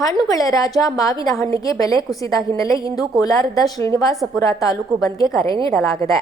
ಹಣ್ಣುಗಳ ರಾಜ ಮಾವಿನ ಹಣ್ಣಿಗೆ ಬೆಲೆ ಕುಸಿದ ಹಿನ್ನೆಲೆ ಇಂದು ಕೋಲಾರದ ಶ್ರೀನಿವಾಸಪುರ ತಾಲೂಕು ಬಂದ್ಗೆ ಕರೆ ನೀಡಲಾಗಿದೆ.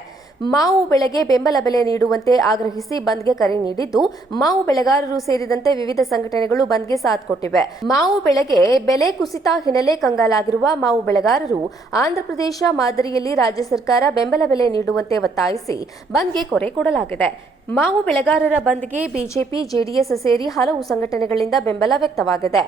ಮಾವು ಬೆಳೆಗೆ ಬೆಂಬಲ ಬೆಲೆ ನೀಡುವಂತೆ ಆಗ್ರಹಿಸಿ ಬಂದ್ಗೆ ಕರೆ ನೀಡಿದ್ದು, ಮಾವು ಬೆಳೆಗಾರರು ಸೇರಿದಂತೆ ವಿವಿಧ ಸಂಘಟನೆಗಳು ಬಂದ್ಗೆ ಸಾಥ್ ಕೊಟ್ಟಿವೆ. ಮಾವು ಬೆಳೆಗೆ ಬೆಲೆ ಕುಸಿತ ಹಿನ್ನೆಲೆ ಕಂಗಾಲಾಗಿರುವ ಮಾವು ಬೆಳೆಗಾರರು ಆಂಧ್ರಪ್ರದೇಶ ಮಾದರಿಯಲ್ಲಿ ರಾಜ್ಯ ಸರ್ಕಾರ ಬೆಂಬಲ ಬೆಲೆ ನೀಡುವಂತೆ ಒತ್ತಾಯಿಸಿ ಬಂದ್ಗೆ ಕೊರೆ ಕೊಡಲಾಗಿದೆ. ಮಾವು ಬೆಳೆಗಾರರ ಬಂದ್ಗೆ ಬಿಜೆಪಿ, ಜೆಡಿಎಸ್ ಸೇರಿ ಹಲವು ಸಂಘಟನೆಗಳಿಂದ ಬೆಂಬಲ ವ್ಯಕ್ತವಾಗಿದೆ.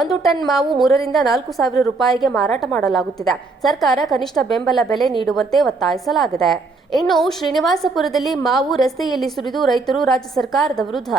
ಒಂದು ಟನ್ ಮಾವು ಮೂರರಿಂದ ನಾಲ್ಕು ಸಾವಿರ ರೂಪಾಯಿಗೆ ಮಾರಾಟ ಮಾಡಲಾಗುತ್ತಿದೆ. ಸರ್ಕಾರ ಕನಿಷ್ಠ ಬೆಂಬಲ ಬೆಲೆ ನೀಡುವಂತೆ ಒತ್ತಾಯಿಸಲಾಗಿದೆ. ಇನ್ನು ಶ್ರೀನಿವಾಸಪುರದಲ್ಲಿ ಮಾವು ರಸ್ತೆಯಲ್ಲಿ ಸುರಿದು ರೈತರು ರಾಜ್ಯ ಸರ್ಕಾರದ ವಿರುದ್ಧ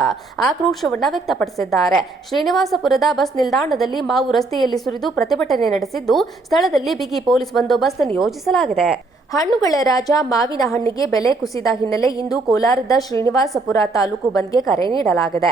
ಆಕ್ರೋಶವನ್ನು ವ್ಯಕ್ತಪಡಿಸಿದ್ದಾರೆ. ಶ್ರೀನಿವಾಸಪುರದ ಬಸ್ ನಿಲ್ದಾಣದಲ್ಲಿ ಮಾವು ರಸ್ತೆಯಲ್ಲಿ ಸುರಿದು ಪ್ರತಿಭಟನೆ ನಡೆಸಿದ್ದು, ಸ್ಥಳದಲ್ಲಿ ಬಿಗಿ ಪೊಲೀಸ್ ಬಂದೋಬಸ್ತ್ ನಿಯೋಜಿಸಲಾಗಿದೆ. ಹಣ್ಣುಗಳ ರಾಜ ಮಾವಿನ ಹಣ್ಣಿಗೆ ಬೆಲೆ ಕುಸಿದ ಹಿನ್ನೆಲೆ ಇಂದು ಕೋಲಾರದ ಶ್ರೀನಿವಾಸಪುರ ತಾಲೂಕು ಬಂದ್ಗೆ ಕರೆ ನೀಡಲಾಗಿದೆ.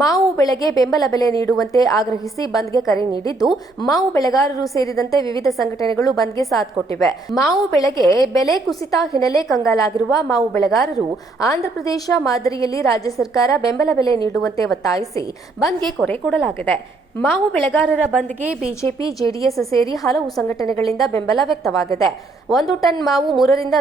ಮಾವು ಬೆಳೆಗೆ ಬೆಂಬಲ ಬೆಲೆ ನೀಡುವಂತೆ ಆಗ್ರಹಿಸಿ ಬಂದ್ಗೆ ಕರೆ ನೀಡಿದ್ದು, ಮಾವು ಬೆಳೆಗಾರರು ಸೇರಿದಂತೆ ವಿವಿಧ ಸಂಘಟನೆಗಳು ಬಂದ್ಗೆ ಸಾಥ್ ಕೊಟ್ಟಿವೆ. ಮಾವು ಬೆಳೆಗೆ ಬೆಲೆ ಕುಸಿತ ಹಿನ್ನೆಲೆ ಕಂಗಾಲಾಗಿರುವ ಮಾವು ಬೆಳೆಗಾರರು ಆಂಧ್ರಪ್ರದೇಶ ಮಾದರಿಯಲ್ಲಿ ರಾಜ್ಯ ಸರ್ಕಾರ ಬೆಂಬಲ ಬೆಲೆ ನೀಡುವಂತೆ ಒತ್ತಾಯಿಸಿ ಬಂದ್ಗೆ ಕೊರೆ ಕೊಡಲಾಗಿದೆ. ಮಾವು ಬೆಳೆಗಾರರ ಬಂದ್ಗೆ ಬಿಜೆಪಿ, ಜೆಡಿಎಸ್ ಸೇರಿ ಹಲವು ಸಂಘಟನೆಗಳಿಂದ ಬೆಂಬಲ ವ್ಯಕ್ತವಾಗಿದೆ. ಒಂದು ಟನ್ ಮಾವು ಮೂರರಿಂದ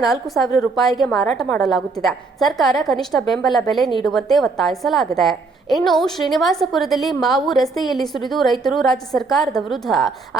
ನಾಲ್ಕು ಸಾವಿರ ರೂಪಾಯಿಗೆ ಮಾರಾಟ ಮಾಡಲಾಗುತ್ತಿದೆ. ಸರ್ಕಾರ ಕನಿಷ್ಠ ಬೆಂಬಲ ಬೆಲೆ ನೀಡುವಂತೆ ಒತ್ತಾಯಿಸಲಾಗಿದೆ. ಇನ್ನು ಶ್ರೀನಿವಾಸಪುರದಲ್ಲಿ ಮಾವು ರಸ್ತೆಯಲ್ಲಿ ಸುರಿದು ರೈತರು ರಾಜ್ಯ ಸರ್ಕಾರದ ವಿರುದ್ಧ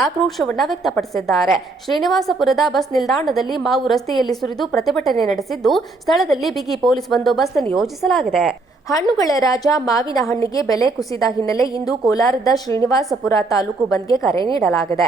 ಆಕ್ರೋಶವನ್ನ ವ್ಯಕ್ತಪಡಿಸಿದ್ದಾರೆ. ಶ್ರೀನಿವಾಸಪುರದ ಬಸ್ ನಿಲ್ದಾಣದಲ್ಲಿ ಮಾವು ರಸ್ತೆಯಲ್ಲಿ ಸುರಿದು ಪ್ರತಿಭಟನೆ ನಡೆಸಿದ್ದು, ಸ್ಥಳದಲ್ಲಿ ಬಿಗಿ ಪೊಲೀಸ್ ಬಂದೋಬಸ್ತ್ ನಿಯೋಜಿಸಲಾಗಿದೆ. ಹಣ್ಣುಗಳ ರಾಜ ಮಾವಿನ ಹಣ್ಣಿಗೆ ಬೆಲೆ ಕುಸಿದ ಹಿನ್ನೆಲೆ ಇಂದು ಕೋಲಾರದ ಶ್ರೀನಿವಾಸಪುರ ತಾಲೂಕು ಬಂದ್ಗೆ ಕರೆ ನೀಡಲಾಗಿದೆ.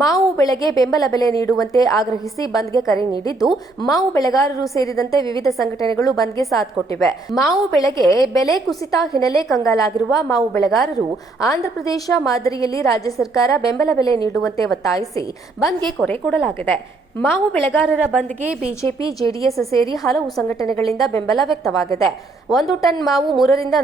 ಮಾವು ಬೆಳೆಗೆ ಬೆಂಬಲ ಬೆಲೆ ನೀಡುವಂತೆ ಆಗ್ರಹಿಸಿ ಬಂದ್ಗೆ ಕರೆ ನೀಡಿದ್ದು, ಮಾವು ಬೆಳೆಗಾರರು ಸೇರಿದಂತೆ ವಿವಿಧ ಸಂಘಟನೆಗಳು ಬಂದ್ಗೆ ಸಾಥ್ ಕೊಟ್ಟಿವೆ. ಮಾವು ಬೆಳೆಗೆ ಬೆಲೆ ಕುಸಿತ ಹಿನ್ನೆಲೆ ಕಂಗಾಲಾಗಿರುವ ಮಾವು ಬೆಳೆಗಾರರು ಆಂಧ್ರಪ್ರದೇಶ ಮಾದರಿಯಲ್ಲಿ ರಾಜ್ಯ ಸರ್ಕಾರ ಬೆಂಬಲ ಬೆಲೆ ನೀಡುವಂತೆ ಒತ್ತಾಯಿಸಿ ಬಂದ್ಗೆ ಕೊರೆ ಕೊಡಲಾಗಿದೆ. ಮಾವು ಬೆಳೆಗಾರರ ಬಂದ್ಗೆ ಬಿಜೆಪಿ, ಜೆಡಿಎಸ್ ಸೇರಿ ಹಲವು ಸಂಘಟನೆಗಳಿಂದ ಬೆಂಬಲ ವ್ಯಕ್ತವಾಗಿದೆ. ಒಂದು ಟನ್ ಮಾವು ಮೂರರಿಂದ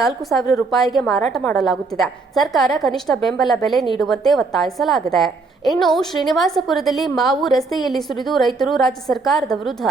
ನಾಲ್ಕು ಸಾವಿರ ರೂಪಾಯಿಗೆ ಮಾರಾಟ ಮಾಡಲಾಗುತ್ತಿದೆ. ಸರ್ಕಾರ ಕನಿಷ್ಠ ಬೆಂಬಲ ಬೆಲೆ ನೀಡುವಂತೆ ಒತ್ತಾಯಿಸಲಾಗಿದೆ. ಇನ್ನು ಶ್ರೀನಿವಾಸಪುರದಲ್ಲಿ ಮಾವು ರಸ್ತೆಯಲ್ಲಿ ಸುರಿದು ರೈತರು ರಾಜ್ಯ ಸರ್ಕಾರದ ವಿರುದ್ಧ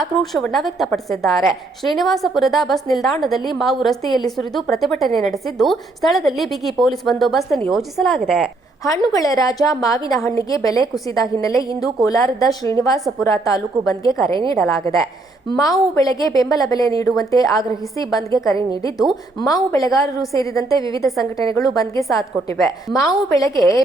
ಆಕ್ರೋಶವನ್ನ ವ್ಯಕ್ತಪಡಿಸಿದ್ದಾರೆ. ಶ್ರೀನಿವಾಸಪುರದ ಬಸ್ ನಿಲ್ದಾಣದಲ್ಲಿ ಮಾವು ರಸ್ತೆಯಲ್ಲಿ ಸುರಿದು ಪ್ರತಿಭಟನೆ ನಡೆಸಿದ್ದು, ಸ್ಥಳದಲ್ಲಿ ಬಿಗಿ ಪೊಲೀಸ್ ಬಂದೋಬಸ್ತ್ ನಿಯೋಜಿಸಲಾಗಿದೆ. ಹಣ್ಣುಗಳ ರಾಜ ಮಾವಿನ ಹಣ್ಣಿಗೆ ಬೆಲೆ ಕುಸಿದ ಹಿನ್ನೆಲೆ ಇಂದು ಕೋಲಾರದ ಶ್ರೀನಿವಾಸಪುರ ತಾಲೂಕು ಬಂದ್ಗೆ ಕರೆ ನೀಡಲಾಗಿದೆ. ಮಾವು ಬೆಳೆಗೆ ಬೆಂಬಲ ಬೆಲೆ ನೀಡುವಂತೆ ಆಗ್ರಹಿಸಿ ಬಂದ್ಗೆ ಕರೆ ನೀಡಿದ್ದು, ಮಾವು ಬೆಳೆಗಾರರು ಸೇರಿದಂತೆ ವಿವಿಧ ಸಂಘಟನೆಗಳು ಬಂದ್ಗೆ ಸಾಥ್ ಕೊಟ್ಟಿವೆ. ಮಾವು ಬೆಳೆಗೆ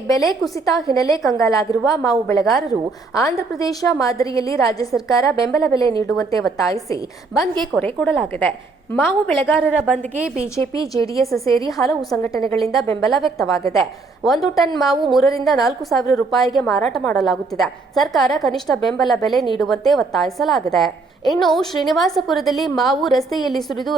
ಬೆಲೆ ಕುಸಿತ ಹಿನ್ನೆಲೆ ಕಂಗಾಲಾಗಿರುವ ಮಾವು ಬೆಳೆಗಾರರು ಆಂಧ್ರಪ್ರದೇಶ ಮಾದರಿಯಲ್ಲಿ ರಾಜ್ಯ ಸರ್ಕಾರ ಬೆಂಬಲ ಬೆಲೆ ನೀಡುವಂತೆ ಒತ್ತಾಯಿಸಿ ಬಂದ್ಗೆ ಕೊರೆ ಕೊಡಲಾಗಿದೆ. ಮಾವು ಬೆಳೆಗಾರರ ಬಂದ್ಗೆ ಬಿಜೆಪಿ, ಜೆಡಿಎಸ್ ಸೇರಿ ಹಲವು ಸಂಘಟನೆಗಳಿಂದ ಬೆಂಬಲ ವ್ಯಕ್ತವಾಗಿದೆ. ಒಂದು ಟನ್ ಮಾವು ಮೂರರಿಂದ ನಾಲ್ಕು ಸಾವಿರ ರೂಪಾಯಿಗೆ ಮಾರಾಟ ಮಾಡಲಾಗುತ್ತಿದೆ. ಸರ್ಕಾರ ಕನಿಷ್ಠ ಬೆಂಬಲ ಬೆಲೆ ನೀಡುವಂತೆ ಒತ್ತಾಯಿಸಲಾಗಿದೆ. ಇನ್ನು ಶ್ರೀನಿವಾಸಪುರದಲ್ಲಿ ಮಾವು ರಸ್ತೆಯಲ್ಲಿ ಸುರಿದು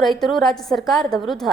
ರೈತರು ರಾಜ್ಯ ಸರ್ಕಾರದ ವಿರುದ್ಧ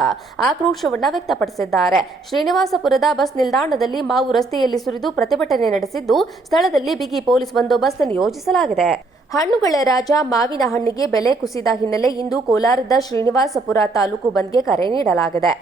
ಆಕ್ರೋಶವನ್ನ ವ್ಯಕ್ತಪಡಿಸಿದ್ದಾರೆ. ಶ್ರೀನಿವಾಸಪುರದ ಬಸ್ ನಿಲ್ದಾಣದಲ್ಲಿ ಮಾವು ರಸ್ತೆಯಲ್ಲಿ ಸುರಿದು ಪ್ರತಿಭಟನೆ ನಡೆಸಿದ್ದು, ಸ್ಥಳದಲ್ಲಿ ಬಿಗಿ ಪೊಲೀಸ್ ಬಂದೋಬಸ್ತ್ ನಿಯೋಜಿಸಲಾಗಿದೆ. ಹಣ್ಣುಗಳ ರಾಜ ಮಾವಿನ ಹಣ್ಣಿಗೆ ಬೆಲೆ ಕುಸಿದ ಹಿನ್ನೆಲೆ ಇಂದು ಕೋಲಾರದ ಶ್ರೀನಿವಾಸಪುರ ತಾಲೂಕು ಬಂದ್ಗೆ ಕರೆ ನೀಡಲಾಗಿದೆ.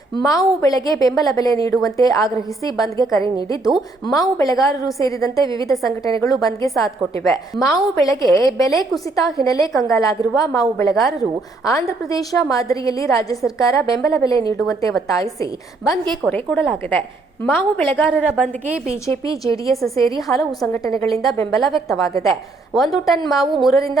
ಮಾವು ಬೆಳೆಗೆ ಬೆಂಬಲ ಬೆಲೆ ನೀಡುವಂತೆ ಆಗ್ರಹಿಸಿ ಬಂದ್ಗೆ ಕರೆ ನೀಡಿದ್ದು, ಮಾವು ಬೆಳೆಗಾರರು ಸೇರಿದಂತೆ ವಿವಿಧ ಸಂಘಟನೆಗಳು ಬಂದ್ಗೆ ಸಾಥ್ ಕೊಟ್ಟಿವೆ. ಮಾವು ಬೆಳೆಗೆ ಬೆಲೆ ಕುಸಿತ ಹಿನ್ನೆಲೆ ಕಂಗಾಲಾಗಿರುವ ಮಾವು ಬೆಳೆಗಾರರು ಆಂಧ್ರಪ್ರದೇಶ ಮಾದರಿಯಲ್ಲಿ ರಾಜ್ಯ ಸರ್ಕಾರ ಬೆಂಬಲ ಬೆಲೆ ನೀಡುವಂತೆ ಒತ್ತಾಯಿಸಿ ಬಂದ್ಗೆ ಕೊರೆ ಕೊಡಲಾಗಿದೆ. ಮಾವು ಬೆಳೆಗಾರರ ಬಂದ್ಗೆ ಬಿಜೆಪಿ, ಜೆಡಿಎಸ್ ಸೇರಿ ಹಲವು ಸಂಘಟನೆಗಳಿಂದ ಬೆಂಬಲ ವ್ಯಕ್ತವಾಗಿದೆ. ಒಂದು ಟನ್ ಮಾವು ಮೂರರಿಂದ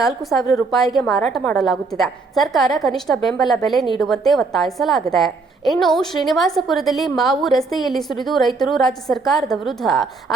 ನಾಲ್ಕು ಸಾವಿರ ರೂಪಾಯಿಗೆ ಮಾರಾಟ ಮಾಡಲಾಗುತ್ತಿದೆ. ಸರ್ಕಾರ ಕನಿಷ್ಠ ಬೆಂಬಲ ಬೆಲೆ ನೀಡುವಂತೆ ಒತ್ತಾಯಿಸಲಾಗಿದೆ. ಇನ್ನು ಶ್ರೀನಿವಾಸಪುರದಲ್ಲಿ ಮಾವು ರಸ್ತೆಯಲ್ಲಿ ಸುರಿದು ರೈತರು ರಾಜ್ಯ ಸರ್ಕಾರದ ವಿರುದ್ಧ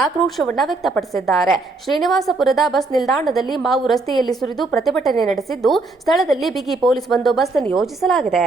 ಆಕ್ರೋಶವನ್ನ ವ್ಯಕ್ತಪಡಿಸಿದ್ದಾರೆ. ಶ್ರೀನಿವಾಸಪುರದ ಬಸ್ ನಿಲ್ದಾಣದಲ್ಲಿ ಮಾವು ರಸ್ತೆಯಲ್ಲಿ ಸುರಿದು ಪ್ರತಿಭಟನೆ ನಡೆಸಿದ್ದು, ಸ್ಥಳದಲ್ಲಿ ಬಿಗಿ ಪೊಲೀಸ್ ಬಂದೋಬಸ್ತ್ ನಿಯೋಜಿಸಲಾಗಿದೆ.